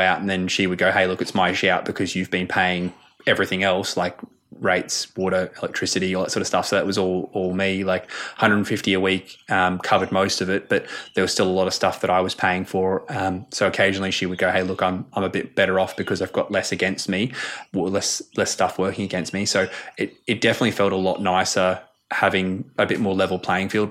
out and then she would go, Hey, look, it's my shout because you've been paying everything else, like rates, water, electricity, all that sort of stuff. So that was all all me. Like 150 a week um, covered most of it, but there was still a lot of stuff that I was paying for. Um, so occasionally she would go, "Hey, look, I'm I'm a bit better off because I've got less against me, less less stuff working against me." So it it definitely felt a lot nicer having a bit more level playing field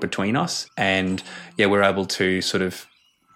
between us. And yeah, we're able to sort of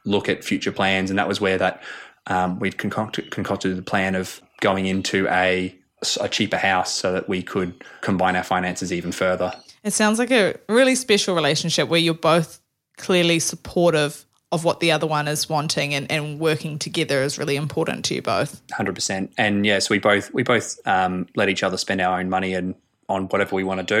look at future plans. And that was where that um, we'd concocted, concocted the plan of going into a, a cheaper house so that we could combine our finances even further. It sounds like a really special relationship where you're both clearly supportive of what the other one is wanting and, and working together is really important to you both. Hundred percent. And yes, we both we both um, let each other spend our own money and on whatever we want to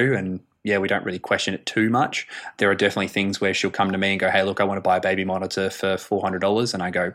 do and yeah, we don't really question it too much. There are definitely things where she'll come to me and go, "Hey, look, I want to buy a baby monitor for four hundred dollars," and I go,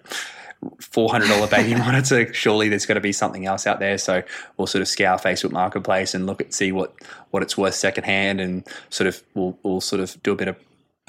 four hundred dollar baby monitor. Surely there's got to be something else out there. So we'll sort of scour Facebook Marketplace and look at see what what it's worth secondhand, and sort of we'll we'll sort of do a bit of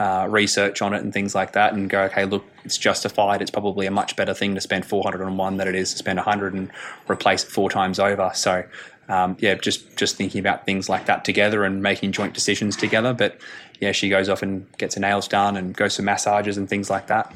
uh, research on it and things like that, and go, okay, look, it's justified. It's probably a much better thing to spend four hundred on one than it is to spend a hundred and replace it four times over. So um, yeah, just just thinking about things like that together and making joint decisions together. But yeah, she goes off and gets her nails done and goes to massages and things like that.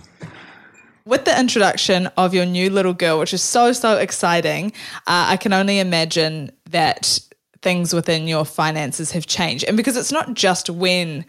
With the introduction of your new little girl, which is so so exciting, uh, I can only imagine that things within your finances have changed, and because it's not just when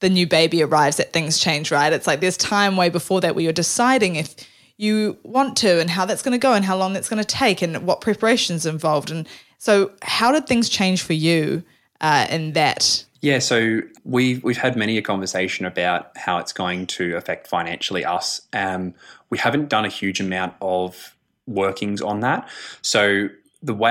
the new baby arrives that things change, right? It's like there's time way before that where you're deciding if you want to and how that's going to go and how long that's going to take and what preparations involved and so, how did things change for you uh, in that? Yeah, so we've we've had many a conversation about how it's going to affect financially us. Um, we haven't done a huge amount of workings on that. So the way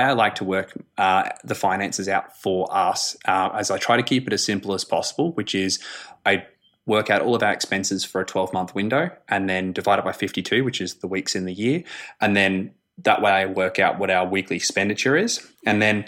I like to work uh, the finances out for us, uh, as I try to keep it as simple as possible, which is I work out all of our expenses for a 12 month window and then divide it by 52, which is the weeks in the year, and then that way I work out what our weekly expenditure is. And then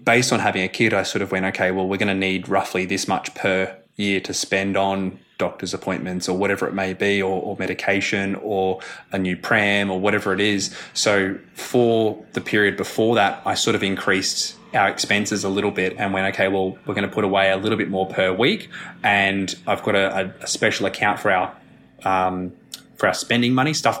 based on having a kid, I sort of went, okay, well, we're going to need roughly this much per year to spend on doctor's appointments or whatever it may be, or, or, medication or a new pram or whatever it is. So for the period before that, I sort of increased our expenses a little bit and went, okay, well, we're going to put away a little bit more per week. And I've got a, a special account for our um, for our spending money, stuff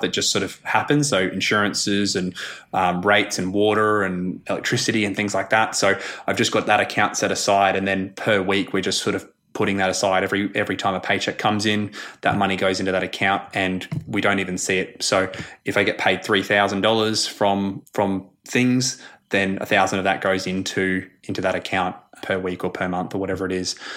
that just sort of happens. So insurances and um, rates and water and electricity and things like that. So I've just got that account set aside, and then per week we're just sort of putting that aside every every time a paycheck comes in that money goes into that account and we don't even see it so if i get paid $3000 from from things then a thousand of that goes into into that account per week or per month or whatever it is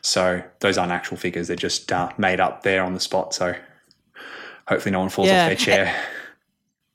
so those aren't actual figures they're just uh, made up there on the spot so hopefully no one falls yeah. off their chair.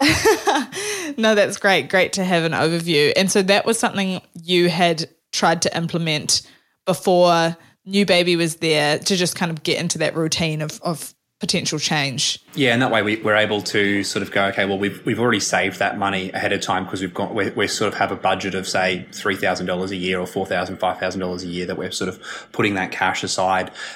no, that's great. Great to have an overview. And so that was something you had tried to implement before new baby was there to just kind of get into that routine of, of potential change. Yeah, and that way we, are able to sort of go, okay, well, we've, we've already saved that money ahead of time because we've got, we we sort of have a budget of say $3,000 a year or $4,000, $5,000 a year that we're sort of putting that cash aside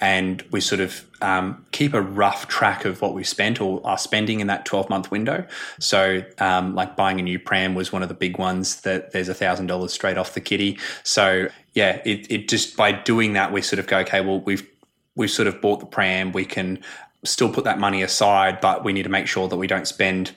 and we sort of um, keep a rough track of what we've spent or are spending in that 12 month window. So, um, like buying a new pram was one of the big ones that there's a thousand dollars straight off the kitty. So, yeah, it, it just by doing that, we sort of go, okay, well, we've we've sort of bought the pram, we can still put that money aside, but we need to make sure that we don't spend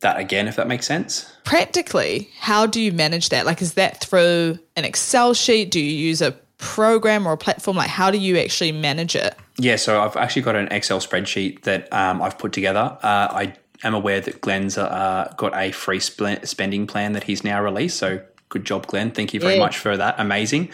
that again, if that makes sense. Practically, how do you manage that? Like, is that through an Excel sheet? Do you use a program or a platform? Like, how do you actually manage it? Yeah, so I've actually got an Excel spreadsheet that um, I've put together. Uh, I am aware that Glen's uh, got a free sp- spending plan that he's now released. So Good job, Glen. Thank you very yeah. much for that. Amazing.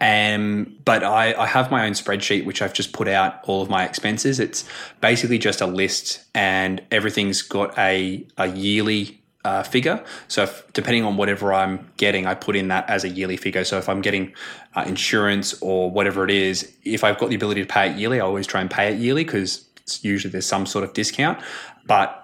Um, but I, I, have my own spreadsheet, which I've just put out all of my expenses. It's basically just a list, and everything's got a, a yearly uh, figure. So, if, depending on whatever I'm getting, I put in that as a yearly figure. So, if I'm getting uh, insurance or whatever it is, if I've got the ability to pay it yearly, I always try and pay it yearly because usually there's some sort of discount. But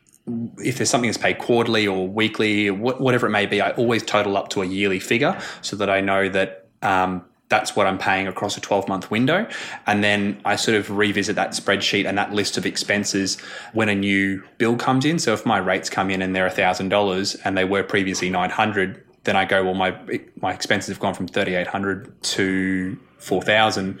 if there's something that's paid quarterly or weekly, whatever it may be, I always total up to a yearly figure so that I know that um, that's what I'm paying across a 12 month window. And then I sort of revisit that spreadsheet and that list of expenses when a new bill comes in. So if my rates come in and they're $1,000 and they were previously 900 then I go, well, my my expenses have gone from 3,800 to 4,000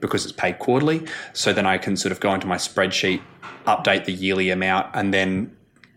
because it's paid quarterly. So then I can sort of go into my spreadsheet, update the yearly amount, and then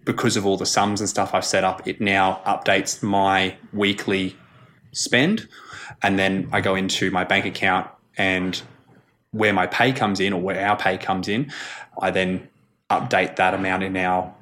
because of all the sums and stuff I've set up, it now updates my weekly spend. And then I go into my bank account and where my pay comes in or where our pay comes in, I then update that amount in our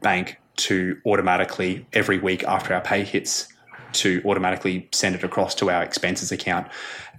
bank to automatically every week after our pay hits to automatically send it across to our expenses account.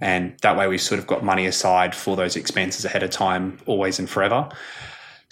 And that way we've sort of got money aside for those expenses ahead of time, always and forever.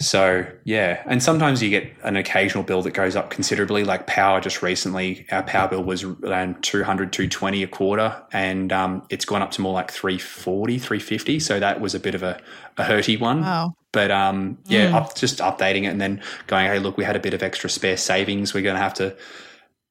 So yeah, and sometimes you get an occasional bill that goes up considerably. Like power, just recently, our power bill was around 200, 220 a quarter, and um, it's gone up to more like 340, 350. So that was a bit of a, a hurty one. Wow. But um, yeah, mm. up, just updating it and then going, hey, look, we had a bit of extra spare savings. We're going to have to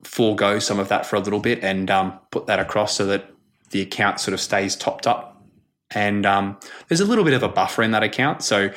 forego some of that for a little bit and um, put that across so that the account sort of stays topped up. And um, there's a little bit of a buffer in that account. So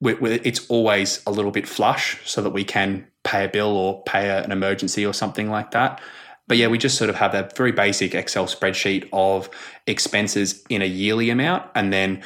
it's always a little bit flush so that we can pay a bill or pay an emergency or something like that. But yeah, we just sort of have that very basic Excel spreadsheet of expenses in a yearly amount and then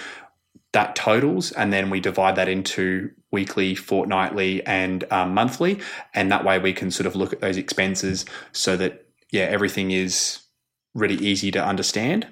that totals, and then we divide that into weekly, fortnightly, and um, monthly. And that way we can sort of look at those expenses so that, yeah, everything is really easy to understand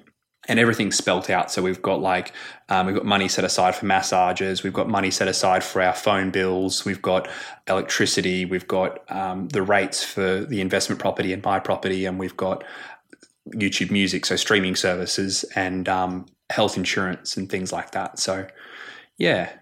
and everything's spelt out. So we've got like um, we've got money set aside for massages, we've got money set aside for our phone bills, we've got electricity, we've got um, the rates for the investment property and buy property, and we've got YouTube Music, so streaming services and um, health insurance and things like that. So yeah,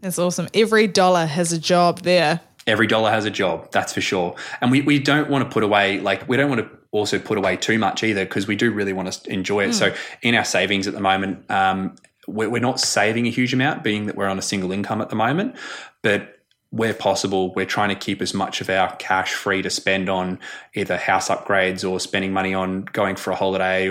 that's awesome. Every dollar has a job there. Every dollar has a job, that's for sure. And we, we don't want to put away, like, we don't want to also put away too much either because we do really want to enjoy it. Mm. So in our savings at the moment, um, we're, we're not saving a huge amount, being that we're on a single income at the moment, but where possible, we're trying to keep as much of our cash free to spend on either house upgrades or spending money on going for a holiday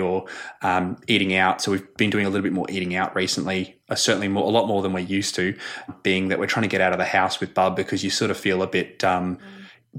or um, eating out. So we've been doing a little bit more eating out recently, uh, certainly more, a lot more than we're used to. Being that we're trying to get out of the house with Bub because you sort of feel a bit um,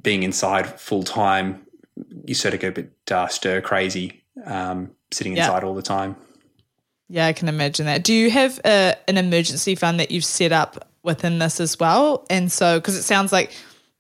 being inside full time. You sort of go a bit uh, stir crazy um, sitting inside yeah. all the time. Yeah, I can imagine that. Do you have a, an emergency fund that you've set up within this as well. And so, because it sounds like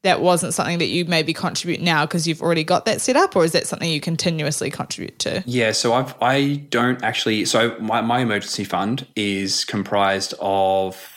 that wasn't something that you maybe contribute now because you've already got that set up, or is that something you continuously contribute to? Yeah, so I've I don't actually. So my my emergency fund is comprised of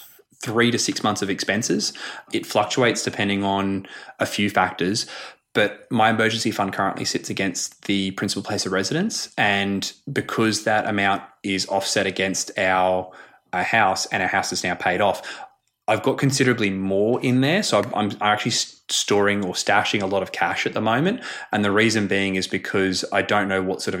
three to six months of expenses. It fluctuates depending on a few factors. But my emergency fund currently sits against the principal place of residence. And because that amount is offset against our a house and our house is now paid off. I've got considerably more in there. So I'm, I'm, actually storing or stashing a lot of cash at the moment. And the reason being is because I don't know what sort of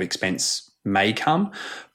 expense may come.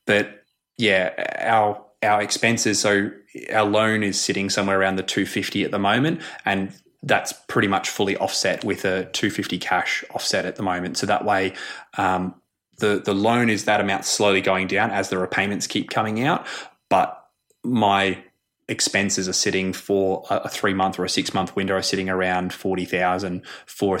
But yeah, our our expenses, so our loan is sitting somewhere around the 250 at the moment. And that's pretty much fully offset with a 250 cash offset at the moment. So that way, um, the the loan is that amount slowly going down as the repayments keep coming out. But my expenses are sitting for a three month or a six month window are sitting around 40,000 for a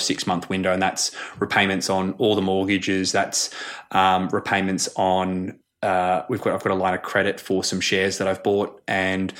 six month window. And that's repayments on all the mortgages. That's um, repayments on, uh, we've got, I've got a line of credit for some shares that I've bought and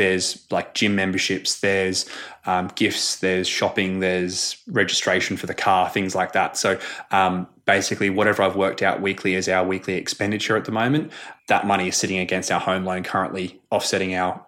there's like gym memberships, there's um, gifts, there's shopping, there's registration for the car, things like that. So um, basically, whatever I've worked out weekly is our weekly expenditure at the moment, that money is sitting against our home loan currently, offsetting our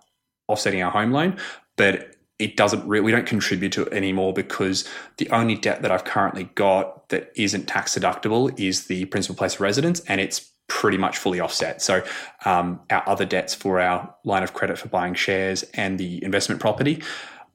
offsetting our home loan. But it doesn't really, we don't contribute to it anymore because the only debt that I've currently got that isn't tax deductible is the principal place of residence, and it's pretty much fully offset. So um, our other debts for our line of credit for buying shares and the investment property,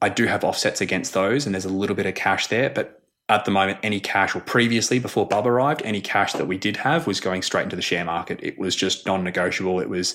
I do have offsets against those, and there's a little bit of cash there. But at the moment, any cash or previously before Bub arrived, any cash that we did have was going straight into the share market. It was just non-negotiable. It was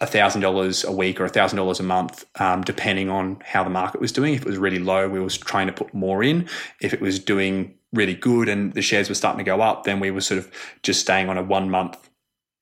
thousand dollars a week or a thousand dollars a month, um, depending on how the market was doing. If it was really low, we was trying to put more in. If it was doing really good and the shares were starting to go up, then we were sort of just staying on a one month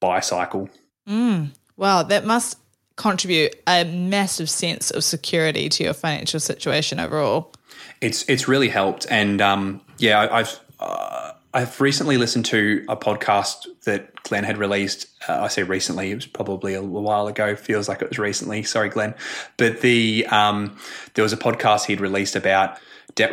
buy cycle. Mm, wow, that must contribute a massive sense of security to your financial situation overall. It's it's really helped, and um, yeah, I, have uh, I've recently listened to a podcast that Glen had released. Uh, I say recently; it was probably a while ago. Feels like it was recently. Sorry, Glen, but the um, there was a podcast he'd released about debt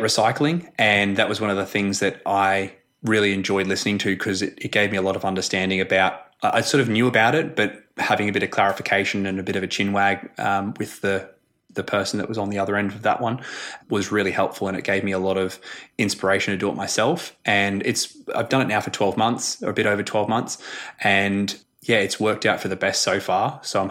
recycling, and that was one of the things that I really enjoyed listening to because it, it gave me a lot of understanding about I sort of knew about it, but having a bit of clarification and a bit of a chin wag um, with the the person that was on the other end of that one was really helpful and it gave me a lot of inspiration to do it myself. And it's I've done it now for 12 months or a bit over 12 months and yeah it's worked out for the best so far. So I'm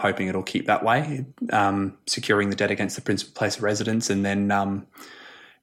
hoping it'll keep that way um, securing the debt against the principal place of residence and then um,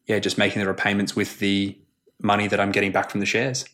yeah just making the repayments with the money that I'm getting back from the shares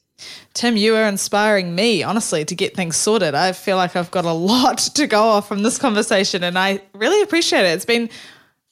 Tim, you are inspiring me, honestly, to get things sorted. I feel like I've got a lot to go off from this conversation, and I really appreciate it. It's been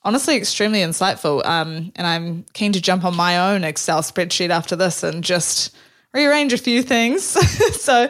honestly extremely insightful. Um, and I'm keen to jump on my own Excel spreadsheet after this and just rearrange a few things. so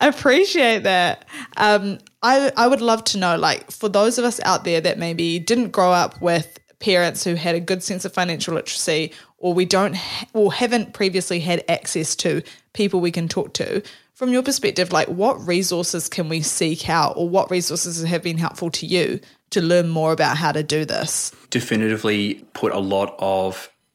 I appreciate that. Um, I, I would love to know, like, for those of us out there that maybe didn't grow up with parents who had a good sense of financial literacy or we don't or haven't previously had access to people we can talk to from your perspective like what resources can we seek out or what resources have been helpful to you to learn more about how to do this definitively put a lot of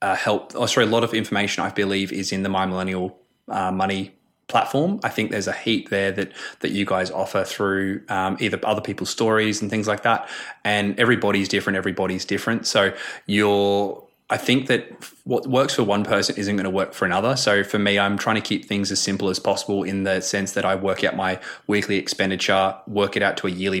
uh, help oh sorry a lot of information i believe is in the my millennial uh, money platform. I think there's a heap there that that you guys offer through um, either other people's stories and things like that. And everybody's different. Everybody's different. So you're. I think that what works for one person isn't going to work for another. So for me, I'm trying to keep things as simple as possible in the sense that I work out my weekly expenditure, work it out to a yearly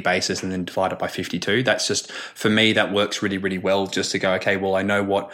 basis, and then divide it by 52. That's just for me. That works really, really well. Just to go, okay, well, I know what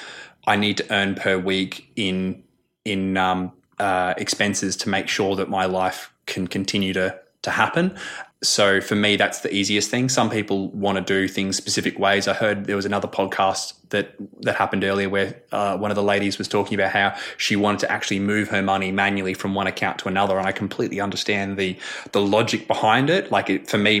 I need to earn per week in in um, uh, expenses to make sure that my life can continue to to happen. So for me, that's the easiest thing. Some people want to do things specific ways. I heard there was another podcast that that happened earlier where uh, one of the ladies was talking about how she wanted to actually move her money manually from one account to another, and I completely understand the the logic behind it. Like it, for me,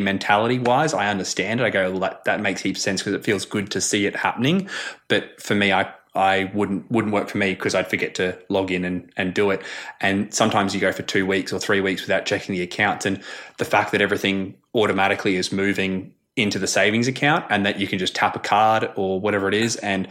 mentality wise, I understand it. I go, well, that that makes heaps sense because it feels good to see it happening. But for me, I I wouldn't wouldn't work for me because I'd forget to log in and, and do it. And sometimes you go for two weeks or three weeks without checking the account. And the fact that everything automatically is moving into the savings account and that you can just tap a card or whatever it is and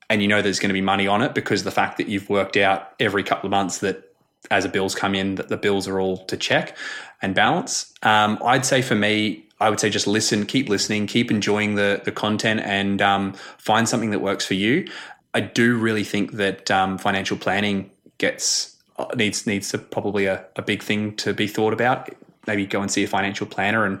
and you know there's going to be money on it because the fact that you've worked out every couple of months that as the bills come in that the bills are all to check and balance. Um, I'd say for me, I would say just listen, keep listening, keep enjoying the the content, and um, find something that works for you. I do really think that um, financial planning gets uh, needs needs to probably a, a big thing to be thought about. Maybe go and see a financial planner and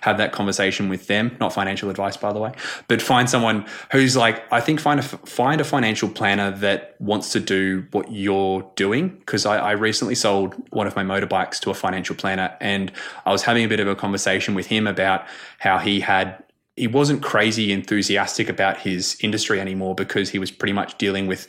have that conversation with them. Not financial advice, by the way, but find someone who's like, I think find a find a financial planner that wants to do what you're doing. Because I, I recently sold one of my motorbikes to a financial planner, and I was having a bit of a conversation with him about how he had he wasn't crazy enthusiastic about his industry anymore because he was pretty much dealing with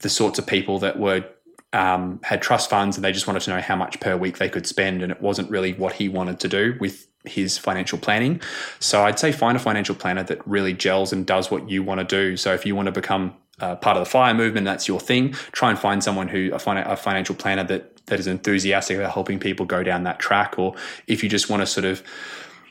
the sorts of people that were um, had trust funds and they just wanted to know how much per week they could spend and it wasn't really what he wanted to do with his financial planning. So i'd say find a financial planner that really gels and does what you want to do. So if you want to become uh, part of the fire movement that's your thing. Try and find someone who a, a financial planner that that is enthusiastic about helping people go down that track. Or if you just want to sort of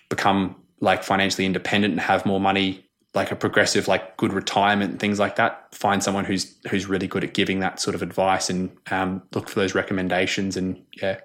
become like financially independent and have more money like a progressive like good retirement and things like that find someone who's who's really good at giving that sort of advice and um, look for those recommendations and yeah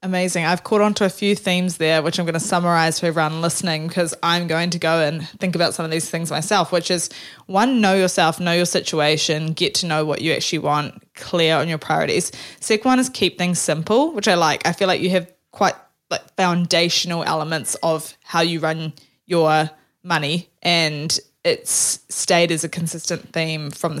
Amazing. I've caught on to a few themes there, which I'm going to summarize for everyone listening because I'm going to go and think about some of these things myself, which is one, know yourself, know your situation, get to know what you actually want, clear on your priorities. Second one is keep things simple, which I like. I feel like you have quite like foundational elements of how you run your money and it's stayed as a consistent theme from the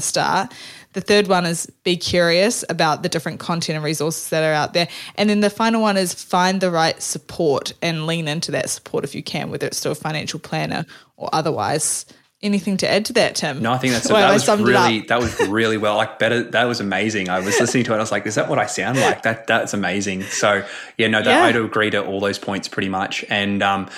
start. The third one is be curious about the different content and resources that are out there. And then the final one is find the right support and lean into that support if you can, whether it's through a financial planner or otherwise. Anything to add to that, Tim? No, I think that's well, that was really that was really well. Like better, that was amazing. I was listening to it. I was like, "Is that what I sound like?" That that's amazing. So yeah, no, that, yeah. I'd agree to all those points pretty much. And um,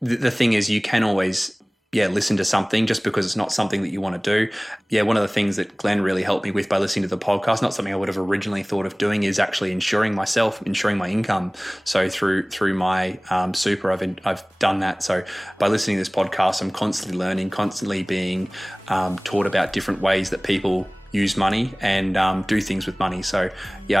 the, the thing is, you can always yeah, listen to something just because it's not something that you want to do. Yeah, one of the things that Glen really helped me with by listening to the podcast, not something I would have originally thought of doing, is actually insuring myself, insuring my income. So through through my um, super, I've in, I've done that. So by listening to this podcast, I'm constantly learning, constantly being um, taught about different ways that people use money and um, do things with money. So yeah,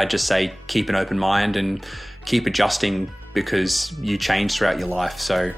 I just say keep an open mind and keep adjusting because you change throughout your life. So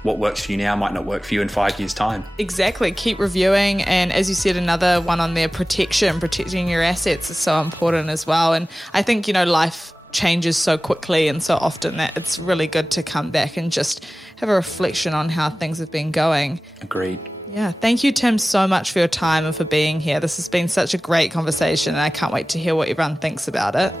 what works for you now might not work for you in five years' time. Exactly. Keep reviewing. And as you said, another one on there protection, protecting your assets is so important as well. And I think, you know, life changes so quickly and so often that it's really good to come back and just have a reflection on how things have been going. Agreed. Yeah. Thank you, Tim, so much for your time and for being here. This has been such a great conversation, and I can't wait to hear what everyone thinks about it.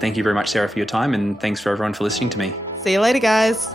Thank you very much, Sarah, for your time, and thanks for everyone for listening to me. See you later, guys.